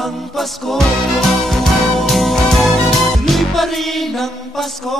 ang Pasko. Muli pa rin ang Pasko.